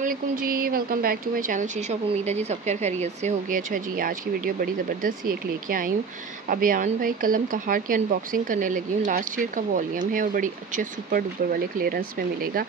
Aslam ji welcome back to my channel She Shop उम्मीद है जी सब खैर खैरियत से हो गया अच्छा जी आज की वीडियो बड़ी ज़बरदस्त सी एक लेके आई हूँ। अभियान भाई कलम कहार की अनबॉक्सिंग करने लगी हूँ। लास्ट ईयर का वॉल्यूम है और बड़ी अच्छे सुपर डुपर वाले क्लियरेंस में मिलेगा।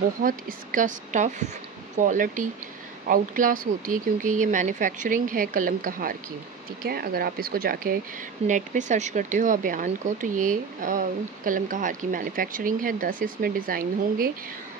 बहुत इसका स्टफ़ क्वालिटी आउट क्लास होती है क्योंकि ये मैन्युफैक्चरिंग है कलम कहार की। ठीक है? अगर आप इसको जाके नेट पे सर्च करते हो अभियान को तो ये आ, कलम कहार की मैन्युफैक्चरिंग है। दस इसमें डिज़ाइन होंगे।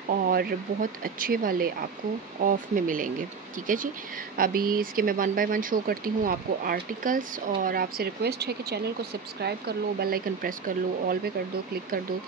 और बहुत अच्छे वाले आपको ऑफ़ में मिलेंगे। ठीक है जी? अभी इसके मैं वन बाय वन शो करती हूँ आपको आर्टिकल्स और आपसे रिक्वेस्ट है कि चैनल को सब्सक्राइब कर लो बेल आइकन प्रेस कर लो ऑल पे कर दो क्लिक कर दो,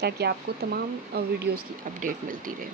ताकि आपको तमाम वीडियोस की अपडेट मिलती रहे।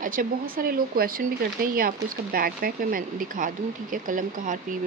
अच्छा बहुत सारे लोग क्वेश्चन भी करते हैं, ये आपको इसका बैक पैक में मैं दिखा दूँ, ठीक है? कलम कहार पी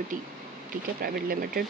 ठीक है? प्राइवेट लिमिटेड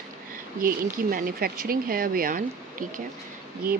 ये इनकी मैन्युफैक्चरिंग है अभियान, ठीक है? ये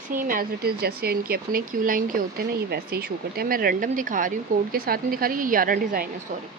सेम एज इट इज़ जैसे इनके अपने क्यू लाइन के होते हैं ना, ये वैसे ही शो करते हैं। मैं रैंडम दिखा रही हूँ कोड के साथ में दिखा रही हूँ ग्यारह डिज़ाइन है सॉरी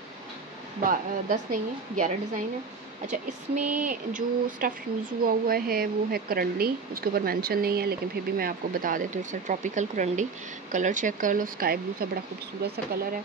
दस नहीं है, ग्यारह डिज़ाइन है। अच्छा इसमें जो स्टफ़ यूज़ हुआ हुआ है, वो है करंडी उसके ऊपर मेंशन नहीं है, लेकिन फिर भी मैं आपको बता देती हूँ it's tropical karandi colour check कर लो स्काई ब्लू सा बड़ा खूबसूरत सा कलर है,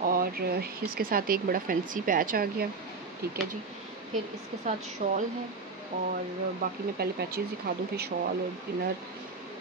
और इसके साथ एक बड़ा फैंसी पैच आ गया, ठीक है जी। फिर इसके साथ शॉल है, और बाकी मैं पहले पैचेस दिखा दूँ, फिर शॉल और इनर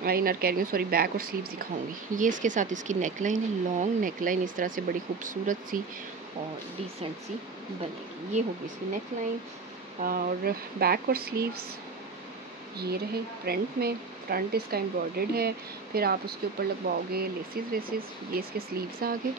इनर हूँ सॉरी बैक और स्लीव दिखाऊँगी। ये इसके साथ इसकी नेकलाइन है लॉन्ग नेकलाइन इस तरह से बड़ी खूबसूरत सी और डिसेंट सी बनेगी। ये होगी इसकी नेकलाइन और बैक और स्लीव्स ये रहे फ्रंट में। फ्रंट इसका एम्ब्रॉयड है। फिर आप उसके ऊपर लगवाओगे लेसिस वेसिस ये इसके स्लीव्स आ गए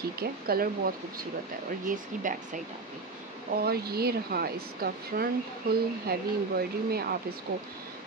ठीक है? कलर बहुत खूबसूरत है और ये इसकी बैक साइड आ गई और ये रहा इसका फ्रंट फुल हैवी एम्ब्रॉयडरी में आप इसको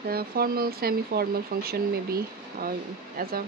फॉर्मल सेमी फॉर्मल फ़ंक्शन में भी एज अ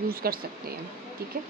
यूज़ कर सकते हैं, ठीक है?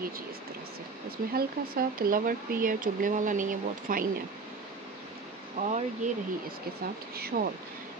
ये चीज़ इस तरह से। इसमें हल्का सा तिल्ला भी है, चुभने वाला नहीं है, बहुत फाइन है। और ये रही इसके साथ शॉल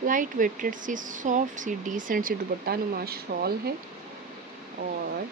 लाइट वेटेड सी सॉफ्ट सी डिसेंट सी दुपट्टा नुमा शॉल है। और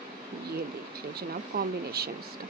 ये देख लो जनाब कॉम्बिनेशन इसका।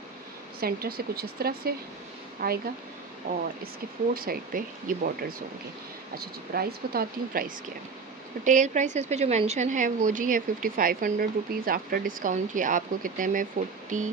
सेंटर से कुछ इस तरह से आएगा और इसके फोर साइड पे ये बॉर्डर्स होंगे। अच्छा जी प्राइस बताती हूँ प्राइस क्या है रिटेल प्राइस इस पर जो मेंशन है, वो जी है fifty five hundred rupees after discount ये आपको कितने में फोर्टी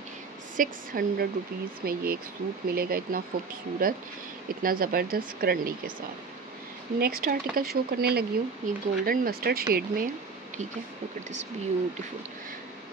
सिक्स हंड्रेड रुपीज़ में ये एक सूट मिलेगा, इतना खूबसूरत, इतना ज़बरदस्त करंडी के साथ। नेक्स्ट आर्टिकल शो करने लगी हूँ। ये गोल्डन मस्टर्ड शेड में है, ठीक है? दिस ब्यूटीफुल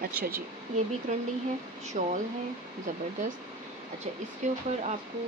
अच्छा जी, ये भी करंडी है शॉल है, ज़बरदस्त। अच्छा इसके ऊपर आपको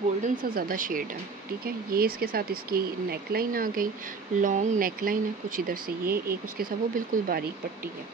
गोल्डन सा ज़्यादा शेड है, ठीक है? ये इसके साथ इसकी नेक लाइन आ गई लॉन्ग नेक लाइन है, कुछ इधर से ये, एक उसके साथ, वो बिल्कुल बारीक पट्टी है।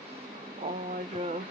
और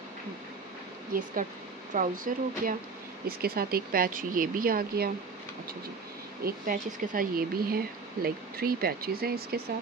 ये इसका ट्राउज़र हो गया, इसके साथ एक पैच ये भी आ गया। अच्छा जी, एक पैच इसके साथ ये भी है लाइक थ्री पैचेस हैं इसके साथ।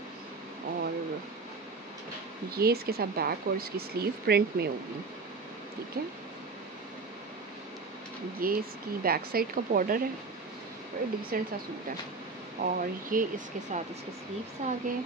और ये इसके साथ बैक और इसकी स्लीव प्रिंट में होगी, ठीक है? ये इसकी बैक साइड का बॉर्डर है। बड़ा डिसेंट सा सूट है। और ये इसके साथ इसके स्लीव्स आ गए।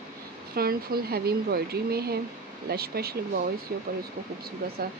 फ्रंट फुल हैवी एम्ब्रॉयडरी में है। लश पश लगवाओ इसके ऊपर इसको खूबसूरत सा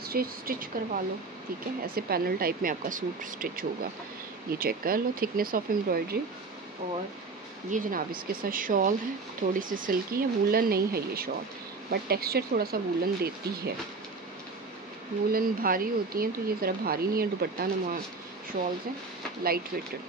स्टिच स्टिच करवा लो, ठीक है? ऐसे पैनल टाइप में आपका सूट स्टिच होगा। ये चेक कर लो थिकनेस ऑफ़ एम्ब्रॉयडरी और ये जनाब इसके साथ शॉल है। थोड़ी सी सिल्की है वूलन नहीं है ये शॉल बट टेक्सचर थोड़ा सा वूलन देती है। वूलन भारी होती हैं तो ये ज़रा भारी नहीं है, दुपट्टा नुमा शॉल्स हैं लाइट वेटेड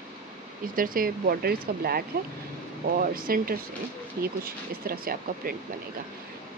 इस तरह से बॉर्डर इसका ब्लैक है और सेंटर से ये कुछ इस तरह से आपका प्रिंट बनेगा।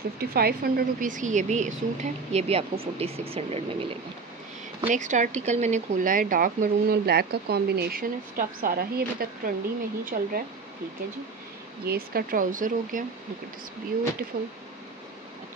फिफ्टी फाइव हंड्रेड रुपीज़ की ये भी सूट है, ये भी आपको फोर्टी सिक्स हंड्रेड में मिलेगा। नेक्स्ट आर्टिकल मैंने खोला है डार्क मरून और ब्लैक का कॉम्बिनेशन है। स्टफ़ सारा ही अभी तक ट्रेंडी में ही चल रहा है। ठीक है जी। ये इसका ट्राउज़र हो गया। ब्यूटीफुल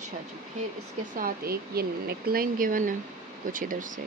अच्छा जी फिर इसके साथ एक ये नेकलाइन गिवन है, कुछ इधर से।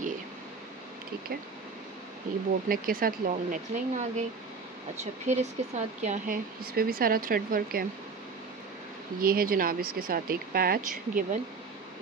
ये, ठीक है? ये बोट नेक के साथ लॉन्ग नेकलाइन आ गई। अच्छा फिर इसके साथ क्या है? इस पर भी सारा थ्रेड वर्क है। ये है जनाब, इसके साथ एक पैच गिवन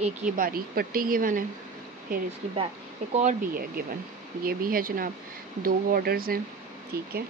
एक ये बारीक पट्टी गिवन है। फिर इसकी बैक एक और भी है गिवन ये भी है जनाब, दो बॉर्डर्स हैं, ठीक है?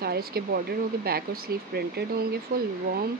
सारे इसके बॉर्डर होंगे बैक और स्लीव प्रिंटेड होंगे फुल वॉर्म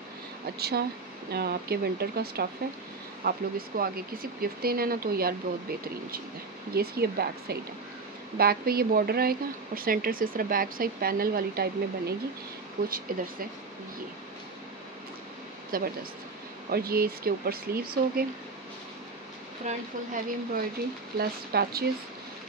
अच्छा। आपके विंटर का स्टफ़ है। आप लोग इसको आगे किसी गिफ्ट देना ना तो यार बहुत बेहतरीन चीज़ है। ये इसकी बैक साइड है। बैक पे ये बॉर्डर आएगा और सेंटर से इस तरह बैक साइड पैनल वाली टाइप में बनेगी। कुछ इधर से ये। ज़बरदस्त। और ये इसके ऊपर स्लीव्स हो गए। Front full heavy embroidery plus patches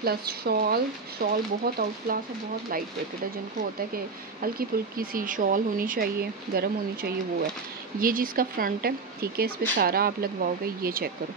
plus shawl shawl बहुत आउट क्लास है, बहुत लाइट वेटेड है। जिनको होता है कि हल्की फुल्की सी शॉल होनी चाहिए, गर्म होनी चाहिए, वो है। ये जिसका फ्रंट है, ठीक है? इस पर सारा आप लगवाओगे, ये चेक करो।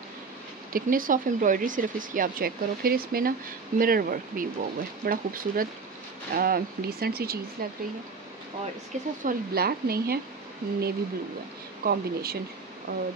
थिकनेस ऑफ़ एम्ब्रॉयडरी सिर्फ़ इसकी आप चेक करो। फिर इसमें ना मिरर वर्क भी हुआ हुआ है। बड़ा खूबसूरत डिसेंट सी चीज़ लग रही है। और इसके साथ सॉरी ब्लैक नहीं है नेवी ब्लू है। कॉम्बिनेशन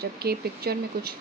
जबकि पिक्चर में कुछ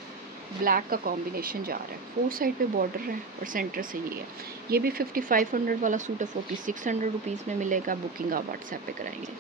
ब्लैक का कॉम्बिनेशन जा रहा है। फोर साइड पे बॉर्डर है और सेंटर से ये है। ये भी फिफ्टी फाइव हंड्रेड वाला सूट है फोर्टी सिक्स हंड्रेड रुपीज़ में मिलेगा। बुकिंग आप व्हाट्सएप पे कराएँगे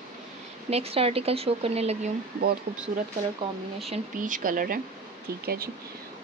नेक्स्ट आर्टिकल शो करने लगी हूँ। बहुत खूबसूरत कलर कॉम्बिनेशन पीच कलर है। ठीक है जी?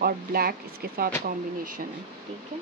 और ब्लैक इसके साथ कॉम्बिनेशन है। ठीक है?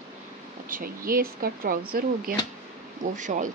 अच्छा ये इसका ट्राउज़र हो गया, वो शॉल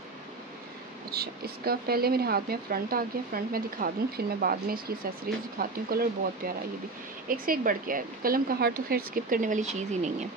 अच्छा इसका पहले मेरे हाथ में फ्रंट आ गया। फ्रंट में दिखा दूँ, फिर मैं बाद में इसकी एसेसरीज दिखाती हूँ। कलर बहुत प्यारा ये भी। एक से एक बढ़ गया है। कलम का हार तो खैर स्किप करने वाली चीज़ ही नहीं है।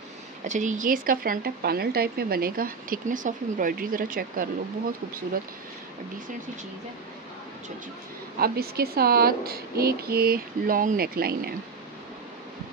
अच्छा जी, ये इसका फ्रंट है पैनल टाइप में बनेगा। थिकनेस ऑफ़ एम्ब्रॉयडरी ज़रा चेक कर लो। बहुत खूबसूरत डिसेंट सी चीज़ है। अच्छा जी। अब इसके साथ एक ये लॉन्ग नेक लाइन है।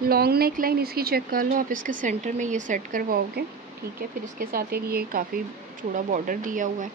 लॉन्ग नेक लाइन इसकी चेक कर लो, आप इसके सेंटर में ये सेट करवाओगे, ठीक है? फिर इसके साथ एक ये काफ़ी छोटा बॉर्डर दिया हुआ है।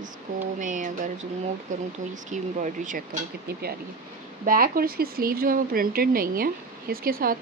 इसको मैं अगर जूम आउट करूँ तो इसकी एम्ब्रॉयडरी चेक करो, कितनी प्यारी है। बैक और इसकी स्लीव जो है वो प्रिंटेड नहीं है। इसके साथ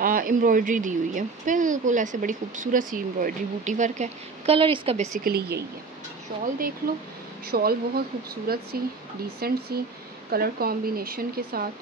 एम्ब्रॉयडरी दी हुई है। बिल्कुल ऐसे बड़ी खूबसूरत सी एम्ब्रॉयडरी बूटी वर्क है। कलर इसका बेसिकली यही है। शॉल देख लो। शॉल बहुत खूबसूरत सी डिसेंट सी कलर कॉम्बिनेशन के साथ,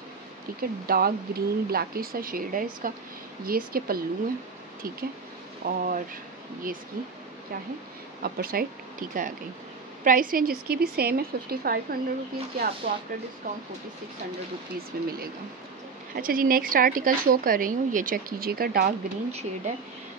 ठीक है? डार्क ग्रीन ब्लैकिश सा शेड है इसका। ये इसके पल्लू हैं, ठीक है? और ये इसकी क्या है? अपर साइड ठीक है, आ गई। प्राइस रेंज इसकी भी सेम है फिफ्टी फाइव हंड्रेड रुपीज़ की आपको after discount forty six hundred rupees में मिलेगा। अच्छा जी नेक्स्ट आर्टिकल शो कर रही हूँ। ये चेक कीजिएगा डार्क ग्रीन शेड है।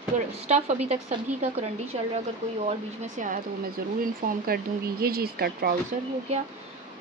स्टफ़ अभी तक सभी का करंडी चल रहा है, अगर कोई और बीच में से आया तो मैं ज़रूर इन्फॉर्म कर दूँगी। ये जी इसका ट्राउज़र हो गया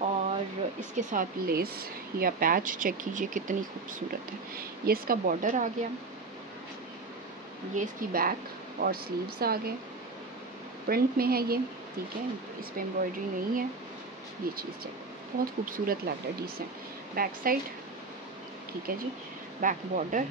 और इसके साथ लेस या पैच चेक कीजिए, कितनी खूबसूरत है। ये इसका बॉर्डर आ गया। ये इसकी बैक और स्लीव्स आ गए। प्रिंट में है ये, ठीक है? इस पर एम्ब्रॉयडरी नहीं है। ये चीज़ चेक बहुत खूबसूरत लग रहा है डिसेंट बैक साइड ठीक है जी? बैक बॉर्डर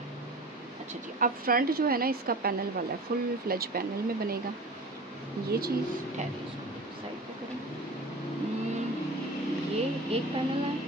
अच्छा जी अब फ्रंट जो है ना, इसका पैनल वाला है फुल फ्लेज पैनल में बनेगा। ये चीज़ साइड ये एक पैनल है,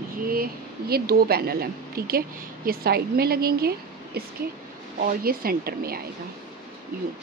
ये ये दो पैनल हैं, ठीक है? ये साइड में लगेंगे इसके और ये सेंटर में आएगा यूँ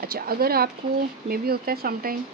अच्छा अगर आपको मे भी होता है समटाइम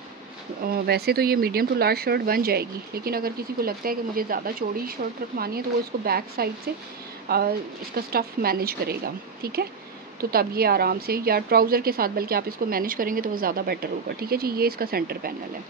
वैसे तो ये मीडियम टू लार्ज शर्ट बन जाएगी, लेकिन अगर किसी को लगता है कि मुझे ज़्यादा चौड़ी शर्ट रखवानी है तो वो इसको बैक साइड से इसका स्टफ़ मैनेज करेगा ठीक है? तो तब ये आराम से या ट्राउज़र के साथ बल्कि आप इसको मैनेज करेंगे तो वो ज़्यादा बेटर होगा ठीक है जी? ये इसका सेंटर पैनल है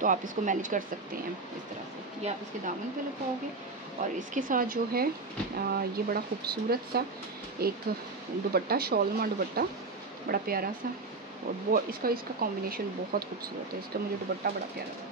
तो आप इसको मैनेज कर सकते हैं इस तरह से। या इसके दामन पे लगाओगे और इसके साथ जो है आ, ये बड़ा खूबसूरत सा एक दुपट्टा शॉलमा दुपट्टा बड़ा प्यारा सा और वो इसका इसका कॉम्बिनेशन बहुत खूबसूरत है। इसका मुझे दुपट्टा बड़ा प्यारा था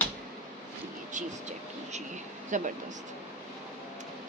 ये चीज़ चेक कीजिए ज़बरदस्त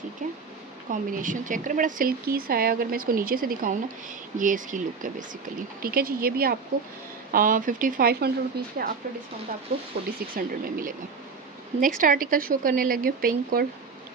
ठीक है? कॉम्बिनेशन चेक करें। बड़ा सिल्की सा है, अगर मैं इसको नीचे से दिखाऊँ ना, ये इसकी लुक है बेसिकली ठीक है जी, ये भी आपको फिफ्टी फाइव हंड्रेड रुपीज़ के आफ्टर डिस्काउंट आपको फोर्टी सिक्स हंड्रेड में मिलेगा। नेक्स्ट आर्टिकल शो करने लगे हो पिंक और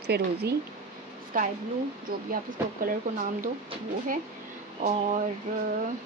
फेरोज़ी स्काई ब्लू जो भी आप इसको कलर को नाम दो, वो है। और,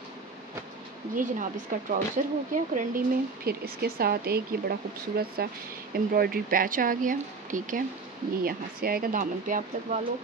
ये जनाब इसका ट्राउज़र हो गया करंडी में, फिर इसके साथ एक ये बड़ा खूबसूरत सा एम्ब्रॉयडरी पैच आ गया। ठीक है, ये यहाँ से आएगा, दामन पे आप लगवा लो।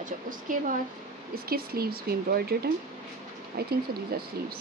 अच्छा उसके बाद इसके स्लीव्स भी एम्ब्रॉयड हैं। I think so these are sleeves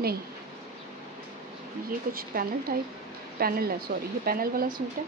नहीं। ये कुछ पैनल टाइप पैनल है सॉरी ये पैनल वाला सूट है।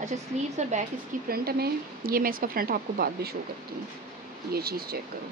अच्छा स्लीव्स और बैक इसकी फ्रंट में ये मैं इसका फ्रंट आपको बाद में शो करती हूँ। ये चीज़ चेक करो।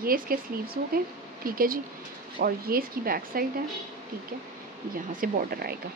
ये इसके स्लीव्स हो गए, ठीक है जी। और ये इसकी बैक साइड है, ठीक है। यहाँ से बॉर्डर आएगा।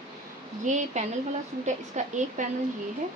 ये पैनल वाला सूट है, इसका एक पैनल ये है।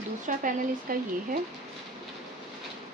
दूसरा पैनल इसका ये है,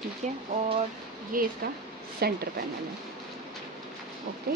ठीक है, और ये इसका सेंटर पैनल है ओके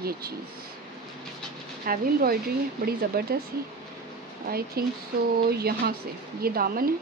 ये चीज़। हैवी एम्ब्रॉयडरी है, बड़ी ज़बरदस्त ही। आई थिंक सो यहाँ से, ये दामन है,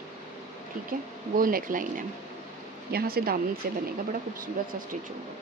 ठीक है, वो नेक लाइन है। यहाँ से दामन से बनेगा, बड़ा खूबसूरत सा स्टिच होगा।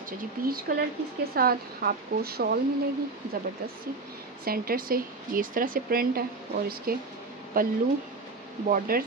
अच्छा जी पीच कलर की इसके साथ आपको शॉल मिलेगी? ज़बरदस्त सी। सेंटर से ये इस तरह से प्रिंट है, और इसके पल्लू बॉर्डर्स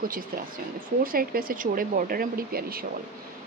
कुछ इस तरह से होंगे। फोर साइड पे ऐसे चौड़े बॉर्डर हैं बड़ी प्यारी शॉल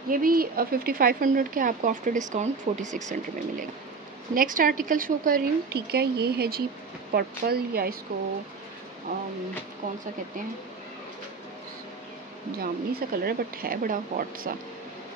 ये भी फिफ्टी फाइव हंड्रेड के आपको after discount forty six hundred में मिलेगा। नेक्स्ट आर्टिकल शो कर रही हूँ। ठीक है ये है जी पर्पल या इसको आम, कौन सा कहते हैं? जामनी सा कलर है बट है बड़ा हॉट सा।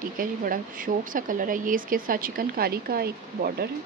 ठीक है जी बड़ा शौक सा कलर है। ये इसके साथ चिकनकारी का एक बॉर्डर है।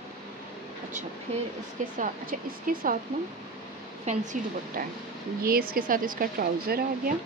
अच्छा फिर इसके साथ अच्छा इसके साथ ना फैंसी दुपट्टा है। ये इसके साथ इसका ट्राउज़र आ गया।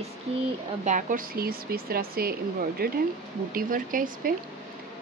इसकी बैक और स्लीव्स भी इस तरह से एम्ब्रॉयडर्ड है। बूटी वर्क है इस पर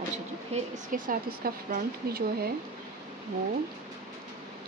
अच्छा जी, फिर इसके साथ इसका फ्रंट भी जो है, वो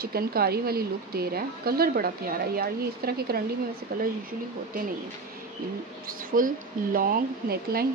चिकनकारी वाली लुक दे रहा है। कलर बड़ा प्यारा है यार। ये इस तरह के करंडी में वैसे कलर यूजुअली होते नहीं हैं। Full long neckline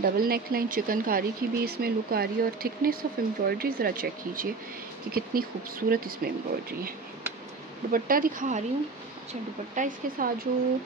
double neckline chikankari की भी इसमें लुक आ रही है। और थिकनेस ऑफ़ एम्ब्रॉयडरी ज़रा चेक कीजिए कि कितनी खूबसूरत इसमें एम्ब्रॉयडरी है। दुपट्टा दिखा रही हूँ। अच्छा दुपट्टा इसके साथ जो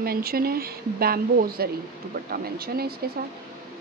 मेंशन है बैम्बो जरी दुपट्टा मेंशन है इसके साथ।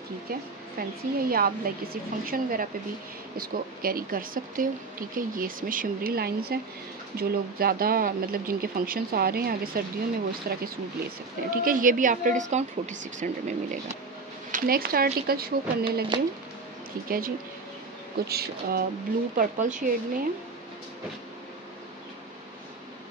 ठीक है फैंसी है या आप लाइक किसी फ़ंक्शन वगैरह पे भी इसको कैरी कर सकते हो। ठीक है, ये इसमें शिमरी लाइंस हैं। जो लोग ज़्यादा मतलब जिनके फ़ंक्शंस आ रहे हैं आगे सर्दियों में वो इस तरह के सूट ले सकते हैं। ठीक है, ये भी after discount forty six hundred में मिलेगा। नेक्स्ट आर्टिकल शो करने लगी हूँ। ठीक है जी, कुछ ब्लू पर्पल शेड में है।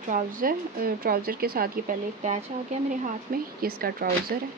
ट्राउज़र ट्राउज़र के साथ ये पहले एक पैच आ गया मेरे हाथ में, ये इसका ट्राउज़र है।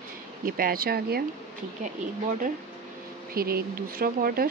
ये पैच आ गया, ठीक है, एक बॉर्डर, फिर एक दूसरा बॉर्डर,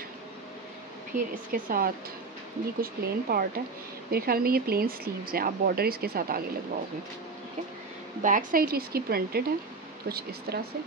फिर इसके साथ ये कुछ प्लेन पार्ट है। मेरे ख्याल में ये प्लेन स्लीव्स हैं, आप बॉर्डर इसके साथ आगे लगवाओगे, ठीक है। बैक साइड इसकी प्रिंटेड है, कुछ इस तरह से,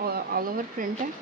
और ऑल ओवर प्रिंट है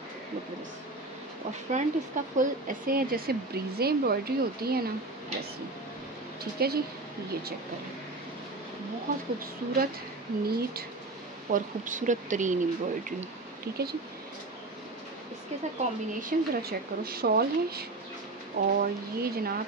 और फ्रंट इसका फुल ऐसे है जैसे ब्रीजें, एम्ब्रॉयडरी होती है ना, वैसी, ठीक है जी। ये चेक करें। बहुत खूबसूरत नीट और ख़ूबसूरत तरीन एम्ब्रॉयडरी ठीक है जी? इसके साथ कॉम्बिनेशन ज़रा चेक करो। शॉल है और ये जनाब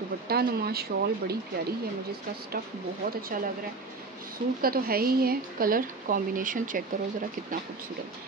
दुपट्टा नुमा शॉल बड़ी प्यारी है। मुझे इसका स्टफ़ बहुत अच्छा लग रहा है। सूट का तो है ही है। कलर कॉम्बिनेशन चेक करो ज़रा कितना खूबसूरत।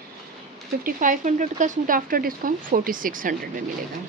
फिफ्टी फाइव हंड्रेड का suit after discount forty six hundred में मिलेगा।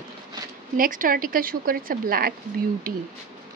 नेक्स्ट आर्टिकल शो कर। इट्स अ ब्लैक ब्यूटी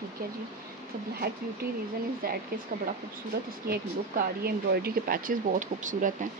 ठीक है जी। तो black beauty reason is that कि इसका बड़ा खूबसूरत, इसकी एक लुक आ रही है एम्ब्रॉयडरी के पैचेस बहुत खूबसूरत हैं।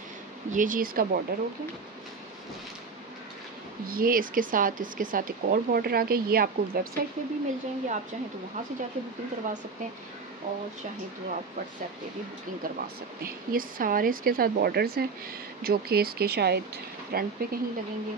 ये जी इसका बॉर्डर हो गया। ये इसके साथ इसके साथ एक और बॉर्डर आ गया। ये आपको वेबसाइट पे भी मिल जाएँगे। आप चाहें तो वहाँ से जाके बुकिंग करवा सकते हैं और चाहें तो आप व्हाट्सएप पे भी बुकिंग करवा सकते हैं। ये सारे इसके साथ बॉर्डर्स हैं, जो कि इसके शायद फ्रंट पे कहीं लगेंगे।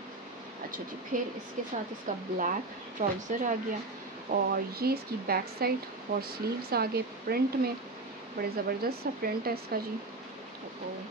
अच्छा जी, फिर इसके साथ इसका ब्लैक ट्राउज़र आ गया। और ये इसकी बैक साइड और स्लीव्स आगे प्रिंट में। बड़े ज़बरदस्त सा प्रिंट है इसका जी। तो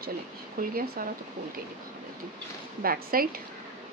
चले, खुल गया सारा तो खोल के दिखा देती हूँ। बैक साइड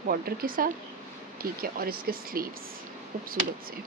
बॉर्डर के साथ, ठीक है, और इसके स्लीव्स खूबसूरत से।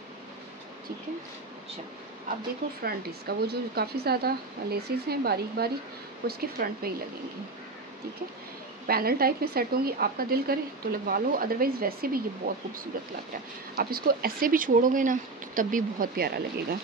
ठीक है? अच्छा अब देखो फ्रंट इसका, वो जो काफ़ी ज़्यादा लेसिस हैं बारीक बारीक उसके फ्रंट पे ही लगेंगे। ठीक है? पैनल टाइप में सेट होंगी, आपका दिल करे तो लगवा लो अदरवाइज़ वैसे भी ये बहुत खूबसूरत लग रहा है। आप इसको ऐसे भी छोड़ोगे ना तो तब भी बहुत प्यारा लगेगा।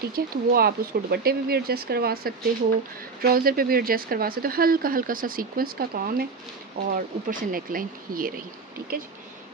ठीक है? तो वो आप उसको दुपट्टे पे भी एडजस्ट करवा सकते हो ट्राउज़र पे भी एडजस्ट करवा सकते हो हल्का हल्का सा सीक्वेंस का काम है, और ऊपर से नेकलाइन ये रही। ठीक है जी?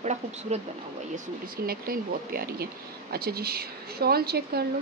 बड़ा खूबसूरत बना हुआ है ये सूट, इसकी नेकलाइन बहुत प्यारी है। अच्छा जी शॉल चेक कर लो।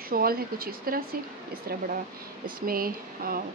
शॉल है कुछ इस तरह से, इस तरह बड़ा इसमें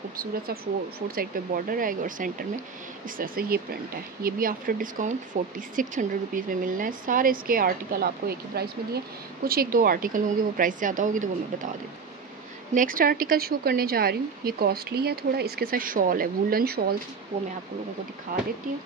खूबसूरत सा फोर फोर साइड पे बॉर्डर आएगा और सेंटर में इस तरह से ये प्रिंट है। ये भी after discount forty six hundred rupees में मिलना है। सारे इसके आर्टिकल आपको एक ही प्राइस में दिए कुछ एक दो आर्टिकल होंगे, वो प्राइस ज़्यादा होगी तो वो मैं बता देती नेक्स्ट आर्टिकल शो करने जा रही हूँ। ये कॉस्टली है थोड़ा, इसके साथ शॉल है वुलन शॉल वो मैं आप लोगों को दिखा देती हूँ।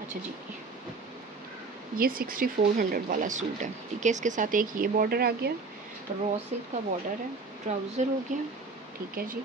अच्छा जी, ये सिक्सटी फोर हंड्रेड वाला सूट है। ठीक है, इसके साथ एक ये बॉर्डर आ गया। रॉ सिल्क का बॉर्डर है। ट्राउज़र हो गया। ठीक है जी।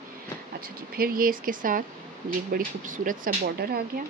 अच्छा जी, फिर ये इसके साथ, ये एक बड़ी खूबसूरत सा बॉर्डर आ गया।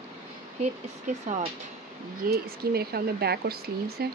फिर इसके साथ, ये इसकी मेरे ख्याल में बैक और स्लीव्स है।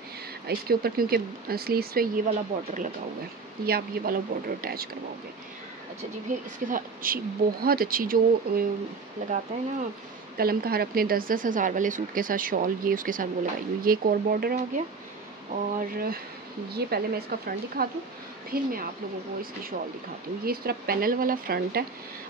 इसके ऊपर क्योंकि स्लीव्स पे ये वाला बॉर्डर लगा हुआ है। ये आप ये वाला बॉर्डर अटैच करवाओगे। अच्छा जी, फिर इसके साथ अच्छी, बहुत अच्छी जो लगाता है ना कलम का हर अपने दस दस हज़ार वाले सूट के साथ शॉल ये उसके साथ वो लगाई हुई ये एक और बॉर्डर आ गया। और ये पहले मैं इसका फ्रंट दिखा दूँ फिर मैं आप लोगों को इसकी शॉल दिखाती हूँ। ये इस तरह पैनल वाला फ्रंट है।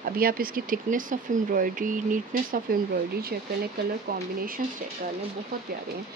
अभी आप इसकी thickness of embroidery neatness of embroidery check कर लें कलर कॉम्बिनेशन चेक कर लें बहुत प्यारे हैं।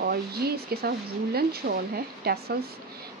और ये इसके साथ वूलन शॉल है टेसल्स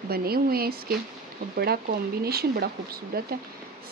बने हुए हैं इसके। और बड़ा कॉम्बिनेशन बड़ा खूबसूरत है।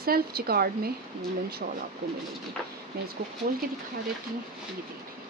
सेल्फ चिकार्ड में वूलन शॉल आपको मिलेगी। मैं इसको खोल के दिखा देती हूँ, ये देखिए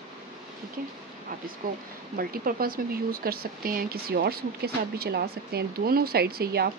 ठीक है? आप इसको मल्टीपर्पज़ में भी यूज़ कर सकते हैं, किसी और सूट के साथ भी चला सकते हैं। दोनों साइड से ये आप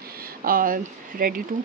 रेडी टू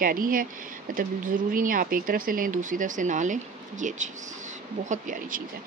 कैरी है। मतलब ज़रूरी नहीं आप एक तरफ़ से लें, दूसरी तरफ़ से ना लें। ये चीज़ बहुत प्यारी चीज़ है।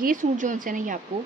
ये सूट जो उनसे ना ये आपको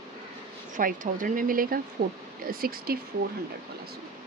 फाइव थाउज़ेंड में मिलेगा, फोर सिक्सटी फोर हंड्रेड वाला सूट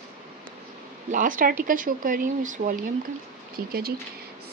लास्ट आर्टिकल शो कर रही हूँ इस वॉल्यूम का। ठीक है जी।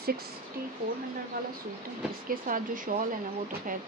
सिक्सटी फोर हंड्रेड वाला सूट है। इसके साथ जो शॉल है ना, वो तो खैर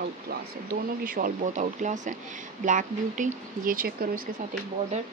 आउट क्लास है। दोनों की शॉल बहुत आउट क्लास है। ब्लैक ब्यूटी, ये चेक करो इसके साथ एक बॉर्डर।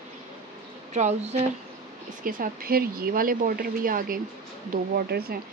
ट्राउज़र, इसके साथ फिर ये वाले बॉर्डर भी आ गए। दो बॉर्डर्स हैं।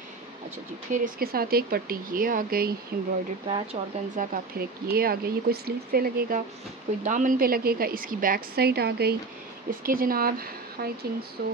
अच्छा जी, फिर इसके साथ एक पट्टी ये आ गई, एम्ब्रॉयडर्ड पैच और गंजा का, फिर एक ये आ गया। ये कोई स्लीव पे लगेगा, कोई दामन पे लगेगा। इसकी बैक साइड आ गई। इसके जनाब आई थिंक सो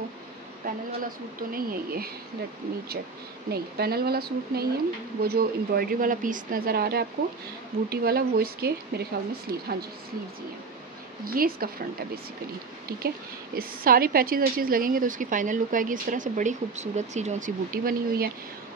पैनल वाला सूट तो नहीं है ये। लेट मी चेक नहीं, पैनल वाला सूट नहीं है। वो जो एम्ब्रॉयडरी वाला पीस नज़र आ रहा है आपको बूटी वाला, वो इसके, मेरे ख्याल में स्लीव हाँ जी स्लीव्स ही हैं। ये इसका फ्रंट है बेसिकली ठीक है? इस सारी पैचेज वैचेज लगेंगे तो इसकी फाइनल लुक आएगी। इस तरह से बड़ी खूबसूरत सी जो सी बूटी बनी हुई है।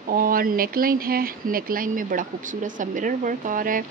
और नेकलाइन है। नेकलाइन में बड़ा खूबसूरत सा मिरर वर्क आ रहा है।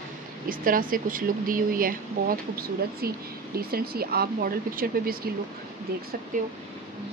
इस तरह से कुछ लुक दी हुई है। बहुत खूबसूरत सी डिसेंट सी। आप मॉडल पिक्चर पे भी इसकी लुक देख सकते हो।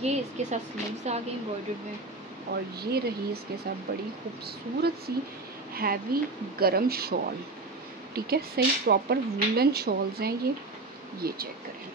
ये इसके साथ स्लीव्स आ गए एम्ब्रॉयडर्ड में, और ये रही इसके साथ बड़ी खूबसूरत सी हैवी गरम शॉल ठीक है? सही प्रॉपर वुलन शॉल्स हैं ये। ये चेक करें।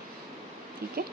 ठीक है?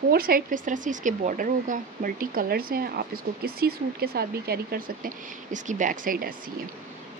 फोर साइड पे इस तरह से इसके बॉर्डर होगा। मल्टी कलर्स हैं। आप इसको किसी सूट के साथ भी कैरी कर सकते हैं। इसकी बैक साइड ऐसी है।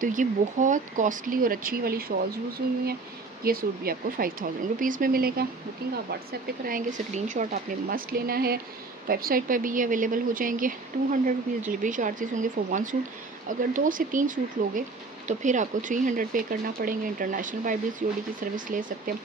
तो ये बहुत कॉस्टली और अच्छी वाली शॉल्स यूज़ हुई हुई हैं। ये सूट भी आपको फाइव थाउज़ेंड रुपीज़ में मिलेगा। बुकिंग आप व्हाट्सएप पे कराएँगे स्क्रीन शॉट आपने मस्ट लेना है। वेबसाइट पर भी ये अवेलेबल हो जाएँगे। Two hundred rupees delivery charges होंगे फॉर वन सूट अगर दो से तीन सूट लोगे तो फिर आपको थ्री हंड्रेड पे करना पड़ेंगे। इंटरनेशनल बाइबल सी की सर्विस ले सकते हैं।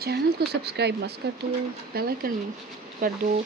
चैनल को सब्सक्राइब मस्त कर दो। बेल आइकन कर दो।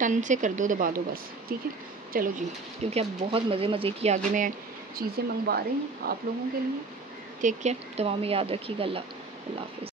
टन से कर दो, दबा दो बस। ठीक है? चलो जी, क्योंकि आप बहुत मज़े मज़े की आगे मैं चीज़ें मंगवा रही हूँ आप लोगों के लिए। ठीक है दवा में याद रखिएगा। अल्लाह अल्लाह हाफिज़।